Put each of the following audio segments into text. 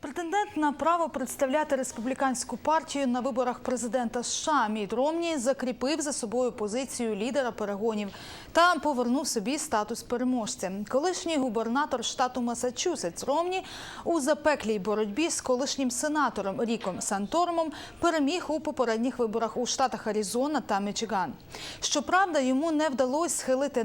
Претендент на право представляти республіканську партію на виборах президента США Міт Ромні закріпив за собою позицію лідера перегонів та повернув собі статус переможця. Колишній губернатор штату Масачусетс Ромні у запеклій боротьбі з колишнім сенатором Ріком Сантормом переміг у попередніх виборах у штатах Аризона та Мічиган. Щоправда, йому не вдалося схилити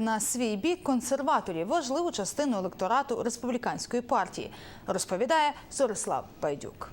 на свій бік консерваторів важливу частину електорату республіканської партії, розповідає Зорислав Байдюк.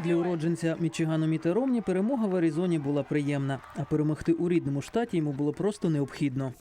Для уродженця Мічигану Ромні перемога в Аризоні була приємна, а перемогти у рідному штаті йому було просто необхідно.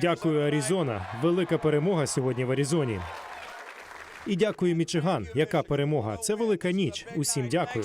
Дякую. Аризона. Велика перемога сьогодні в Аризоні. І дякую, Мічиган. Яка перемога? Це велика ніч. Усім дякую.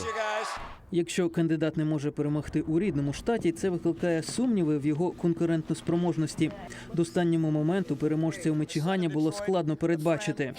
Якщо кандидат не може перемогти у рідному штаті, це викликає сумніви в його конкурентноспроможності. До останнього моменту переможця у Мічигані було складно передбачити.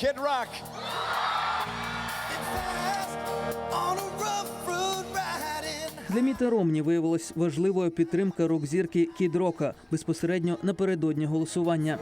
Для Міта Ромні виявилась важливою підтримка рок-зірки Кідрока безпосередньо напередодні голосування.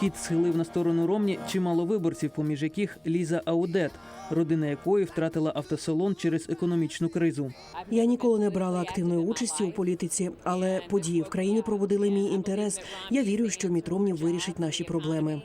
Кіт схилив на сторону Ромні чимало виборців, поміж яких Ліза Аудет, родина якої втратила автосалон через економічну кризу. Я ніколи не брала активної участі у політиці, але події в країні пробудили мій інтерес. Я вірю, що Міт Ромні вирішить наші проблеми.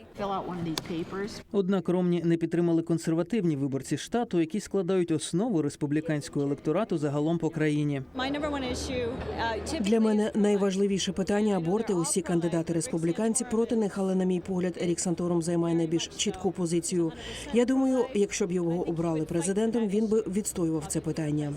Однак Ромні не підтримали консервативні виборці штату, які складають основу республіканського електорату загалом по країні. Uh, Для мене найважливіше питання аборти. Усі кандидати республіканці проти них, але на мій погляд, Ерік Санторум займає найбільш чітку позицію. Я думаю, якщо б його обрали президентом, він би відстоював це питання.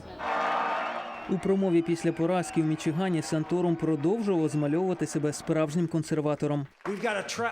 У промові після поразки в Мічигані Санторум продовжував змальовувати себе справжнім консерватором.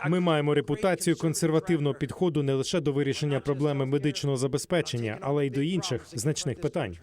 Ми маємо репутацію консервативного підходу не лише до вирішення проблеми медичного забезпечення, але й до інших значних питань.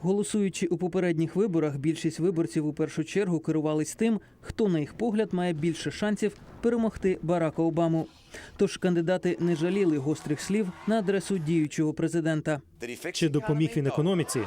Голосуючи у попередніх виборах, більшість виборців у першу чергу керувались тим, хто на їх погляд має більше шансів перемогти Барака Обаму. Тож кандидати не жаліли гострих слів на адресу діючого президента. Чи допоміг він економіці?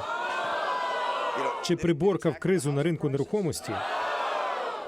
Чи приборкав кризу на ринку нерухомості?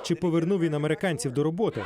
Чи повернув він американців до роботи?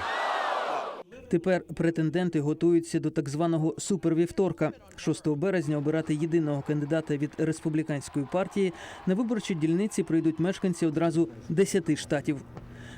Тепер претенденти готуються до так званого супервівторка 6 березня. Обирати єдиного кандидата від республіканської партії на виборчі дільниці прийдуть мешканці одразу 10 штатів.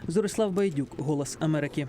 Зорислав Байдюк, Голос Америки.